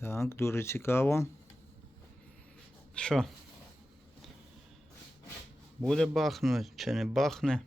Так, дуже цікаво. Що? Буде бахнути чи не бахне?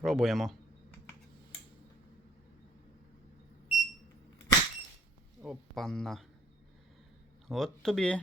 Пробуємо. Опана. От тобі.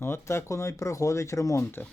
От так воно і проходить ремонти.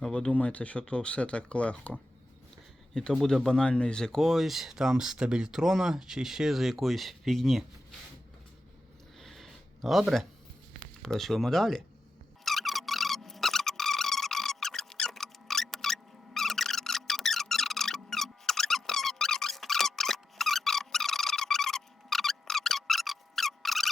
А ви думаєте, що то все так легко. І то буде банально із якогось там стабільтрона чи ще з якоїсь фігні. Добре. Працюємо далі.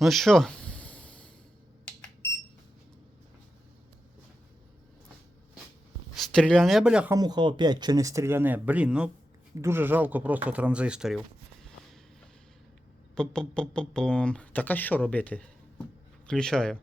Ну що? Стріляне, бляха-муха опять чи не стріляне? Блін, ну дуже жалко просто транзисторів. Так а що робити? Включаю.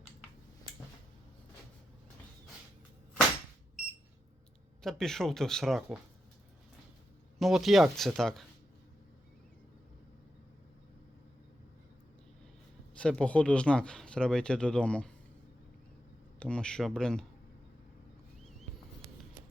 Та пішов ти в сраку. Ну от як це так? Це, походу, знак. Треба йти додому. Тому що, блін.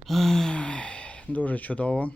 Ай, Дуже чудово.